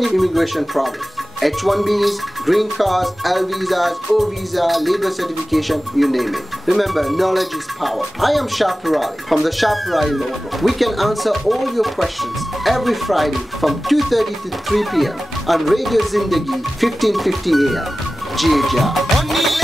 many immigration problems. H-1Bs, green cards, L visas, O visa, labor certification, you name it. Remember, knowledge is power. I am Shah Peerally from the Shah Peerally Law logo. We can answer all your questions every Friday from 2.30 to 3 p.m. on Radio Zindagi 1550 AM. Jai